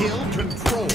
Kill control.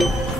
Oh.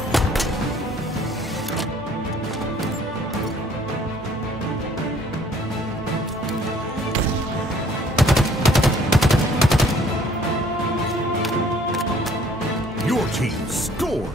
Your team score.